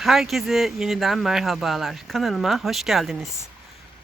Herkese yeniden merhabalar. Kanalıma hoş geldiniz.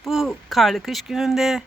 Bu karlı kış gününde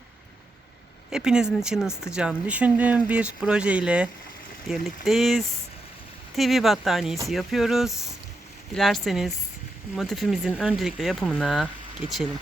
hepinizin içini ısıtacağını düşündüğüm bir projeyle birlikteyiz. TV battaniyesi yapıyoruz. Dilerseniz motifimizin öncelikle yapımına geçelim.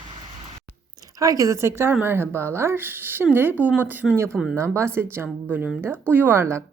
Herkese tekrar merhabalar. Şimdi bu motifimin yapımından bahsedeceğim bu bölümde. Bu yuvarlak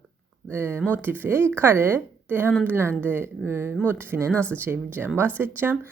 e, motifi kare Hanım Dilendi motifine nasıl çevireceğim bahsedeceğim.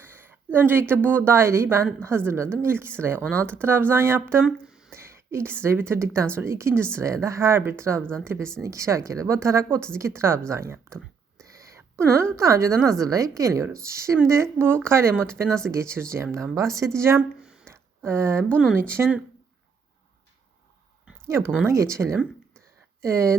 Öncelikle bu daireyi ben hazırladım. İlk sıraya 16 trabzan yaptım. İlk sırayı bitirdikten sonra ikinci sıraya da her bir trabzan tepesine ikişer kere batarak 32 trabzan yaptım. Bunu daha önceden hazırlayıp geliyoruz. Şimdi bu kare motife nasıl geçireceğimden bahsedeceğim. Bunun için yapımına geçelim.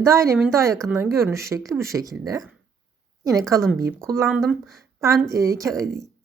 Dairemin daha yakından görünüş şekli bu şekilde. Yine kalın bir ip kullandım. Ben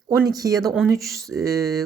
12 ya da 13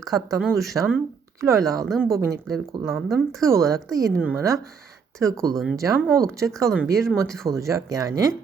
kattan oluşan kiloyla aldığım bobin ipleri kullandım. Tığ olarak da 7 numara tığ kullanacağım. Oldukça kalın bir motif olacak yani.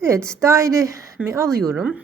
Evet dairemi alıyorum.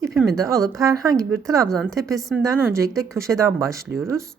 İpimi de alıp herhangi bir trabzan tepesinden öncelikle köşeden başlıyoruz.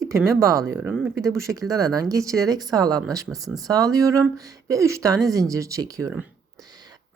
İpimi bağlıyorum. İpi de bu şekilde aradan geçirerek sağlamlaşmasını sağlıyorum. Ve 3 tane zincir çekiyorum.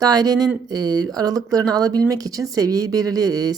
Dairenin e, aralıklarını alabilmek için seviyeyi belirli e,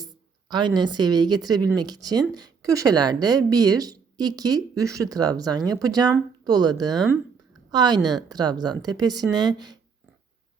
aynı seviyeye getirebilmek için köşelerde 1, 2, üçlü trabzan yapacağım. Doladım. Aynı trabzan tepesine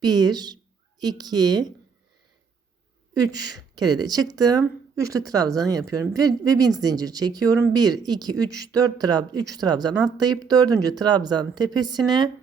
1, 2, 3 kere de çıktım. Üçlü trabzanı yapıyorum. Ve, ve bin zincir çekiyorum. 1, 2, 3, 4 trab 3 trabzan atlayıp dördüncü trabzan tepesine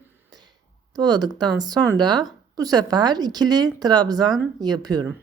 doladıktan sonra bu sefer ikili trabzan yapıyorum.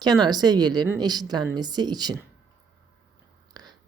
Kenar seviyelerinin eşitlenmesi için.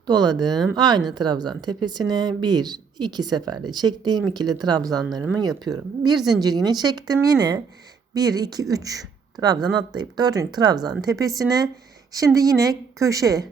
Doladım. Aynı trabzan tepesine bir iki seferde çektiğim ikili trabzanlarımı yapıyorum. Bir zincir yine çektim. Yine 1 2 3 trabzan atlayıp 4. trabzan tepesine şimdi yine köşe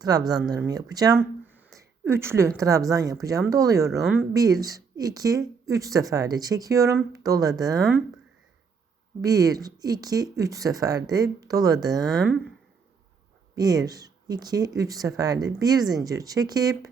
trabzanlarımı yapacağım. Üçlü trabzan yapacağım. Doluyorum. 1 2 3 seferde çekiyorum. Doladım. 1 2 3 seferde doladım. 1 2 3 seferde bir zincir çekip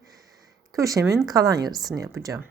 köşemin kalan yarısını yapacağım.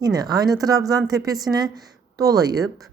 Yine aynı trabzan tepesine dolayıp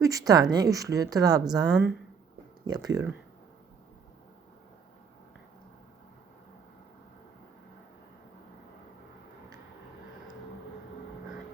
3 tane üçlü trabzan yapıyorum.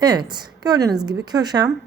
Evet gördüğünüz gibi köşem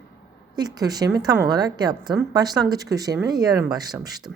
ilk köşemi tam olarak yaptım. Başlangıç köşemi yarım başlamıştım.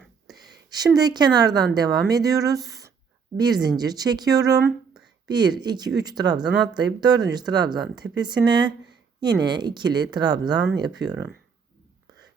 Şimdi kenardan devam ediyoruz. Bir zincir çekiyorum. 1 2 3 trabzan atlayıp 4. trabzan tepesine yine ikili trabzan yapıyorum.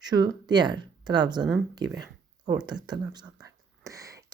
Şu diğer trabzanım gibi. Orta trabzanlar.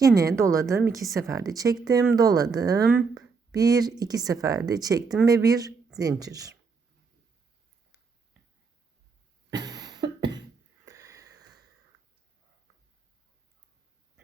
Yine doladım. iki seferde çektim. Doladım. Bir iki seferde çektim ve bir zincir.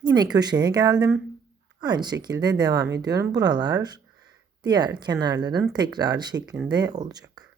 Yine köşeye geldim. Aynı şekilde devam ediyorum. Buralar diğer kenarların tekrarı şeklinde olacak.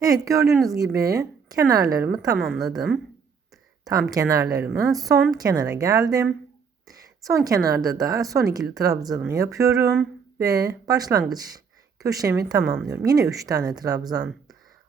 Evet gördüğünüz gibi kenarlarımı tamamladım. Tam kenarlarımı son kenara geldim. Son kenarda da son ikili trabzanımı yapıyorum ve başlangıç köşemi tamamlıyorum. Yine 3 tane trabzan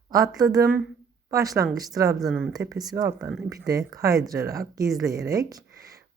atladım. Başlangıç trabzanımın tepesi ve altlarını ipi de kaydırarak gizleyerek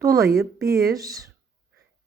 dolayıp 1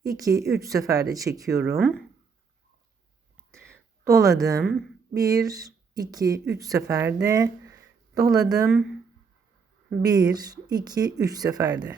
2 3 seferde çekiyorum. Doladım. 1 2, 3 seferde doladım. 1, 2, 3 seferde.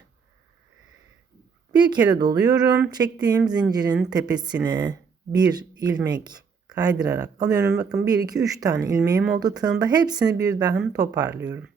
Bir kere doluyorum. Çektiğim zincirin tepesine bir ilmek kaydırarak alıyorum. Bakın 1, 2, 3 tane ilmeğim oldu tığında. Hepsini birden toparlıyorum.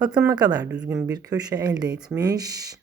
Bakın ne kadar düzgün bir köşe elde etmiş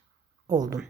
oldum.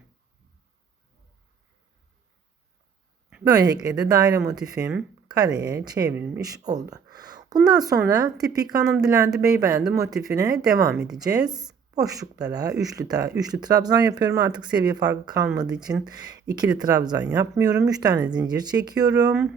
Böylelikle de daire motifim kareye çevrilmiş oldu. Bundan sonra tipik hanım dilendi bey beğendi motifine devam edeceğiz. Boşluklara üçlü, ta, üçlü trabzan yapıyorum. Artık seviye farkı kalmadığı için ikili trabzan yapmıyorum. 3 tane zincir çekiyorum.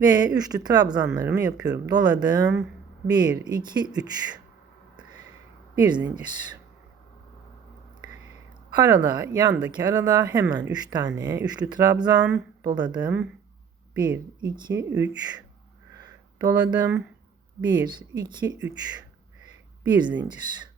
Ve üçlü trabzanlarımı yapıyorum. Doladım. 1, 2, 3. Bir zincir. Aralığa, yandaki aralığa hemen 3 tane üçlü trabzan doladım. 1, 2, 3. Doladım. 1, 2, 3. Bir zincir.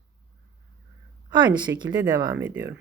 Aynı şekilde devam ediyorum.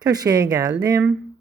Köşeye geldim.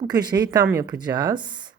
Bu köşeyi tam yapacağız.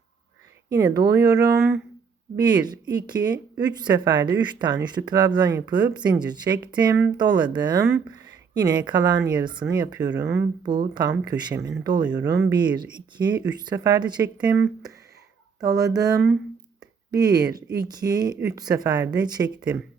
Yine doluyorum. 1, 2, 3 seferde 3 tane üçlü trabzan yapıp zincir çektim. Doladım. Yine kalan yarısını yapıyorum. Bu tam köşemin. Doluyorum. 1, 2, 3 seferde çektim. Doladım. 1, 2, 3 seferde çektim.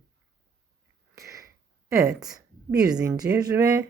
Evet. Bir zincir ve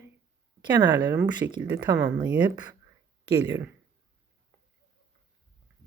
kenarlarımı bu şekilde tamamlayıp geliyorum.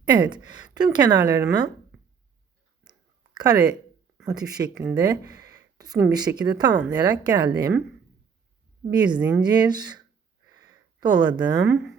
Evet. Tüm kenarlarımı kare motif şeklinde düzgün bir şekilde tamamlayarak geldim. Bir zincir doladım.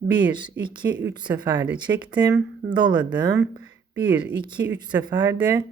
1 2 3 seferde çektim, doladım. 1 2 3 seferde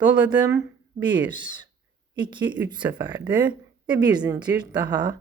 doladım. 1 2 3 seferde ve bir zincir daha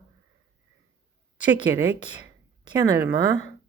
çekerek kenarıma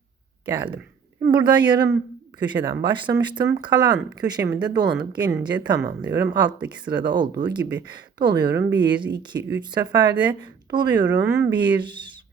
geldim. Şimdi burada yarım köşeden başlamıştım. Kalan köşemi de dolanıp gelince tamamlıyorum. Alttaki sırada olduğu gibi doluyorum. 1 2 3 seferde doluyorum. 1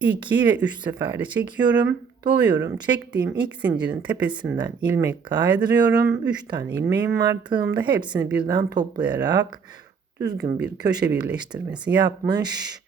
2 ve 3 seferde çekiyorum. Doluyorum. Çektiğim ilk zincirin tepesinden ilmek kaydırıyorum. 3 tane ilmeğim var tığımda. Hepsini birden toplayarak düzgün bir köşe birleştirmesi yapmış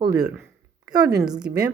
oluyorum. Gördüğünüz gibi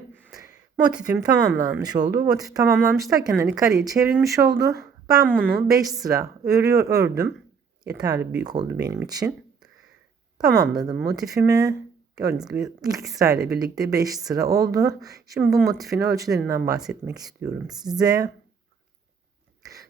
motifim tamamlanmış oldu. Motif tamamlanmış derken hani kareye çevrilmiş oldu. Ben bunu 5 sıra örüyor ördüm. Yeterli büyük oldu benim için. Tamamladım motifimi. Gördüğünüz gibi ilk sırayla birlikte 5 sıra oldu. Şimdi bu motifin ölçülerinden bahsetmek istiyorum size.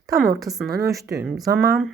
Tam ortasından ölçtüğüm zaman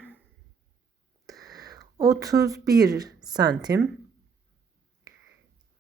31 santim.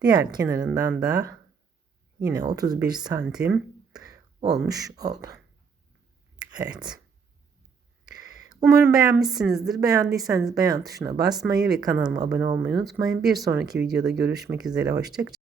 Diğer kenarından da yine 31 santim olmuş oldu. Evet. Umarım beğenmişsinizdir. Beğendiyseniz beğen tuşuna basmayı ve kanalıma abone olmayı unutmayın. Bir sonraki videoda görüşmek üzere. Hoşçakalın.